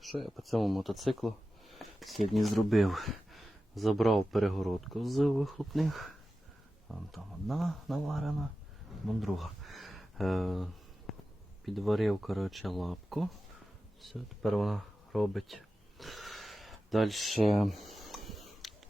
Що я по цьому мотоциклу сьогодні зробив? Забрав перегородку з вихлопних. Вон там одна наварена, вон друга. Е, підварив коротше, лапку. Все, тепер вона робить. Далі.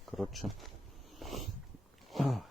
Коротше.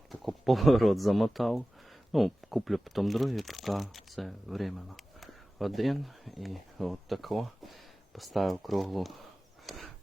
Тако поворот замотав. Ну, куплю потім другий, поки це временно. Один і от тако поставив круглу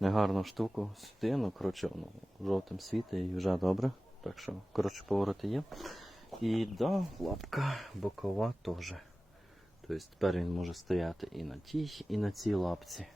негарну штуку сюди. Ну, коротше, воно жовтим світить і вже добре. Так що, коротше, повороти є. І да, лапка бокова теж. Тобто тепер він може стояти і на тій, і на цій лапці.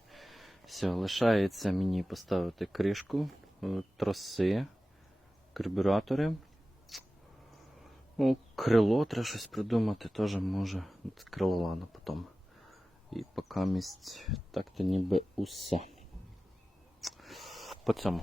Все, лишається мені поставити кришку, е, троси, карбюратори. Ну, крило треба щось придумати, теж може. Крило ладно потім. Місць так то ніби усе. По цьому.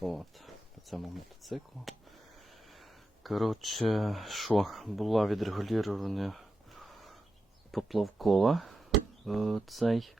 От, по цьому мотоциклу. Коротше, що, була відрегулювана поплавкова е, цей.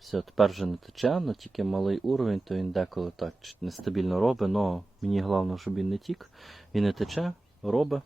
Все, тепер вже не тече, але тільки малий уровень, то він деколи так нестабільно робить, але мені головне, щоб він не тік. Він не тече, робить.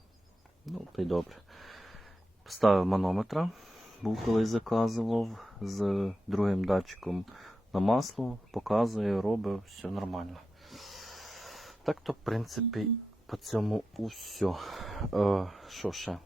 Ну, та й добре. Поставив манометра, був колись заказував з другим датчиком на масло, показує, робить, все нормально. Так то, в принципі, по цьому усе. Е, що ще?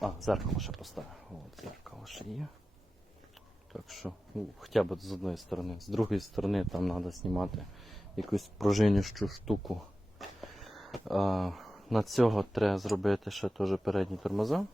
А, зеркало ще поставив. От, зеркало ще є. Так що, ну, хоча б з одної сторони. З другої сторони там треба знімати якусь пружинющу штуку. А, на цього треба зробити ще теж передні тормоза.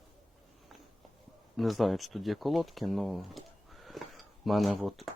Не знаю, чи тут є колодки, але в мене от,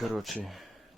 коротше,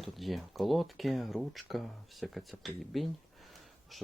тут є колодки, ручка, всяка ця поїбінь,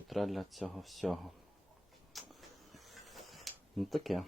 треба для цього всього. Ну таке.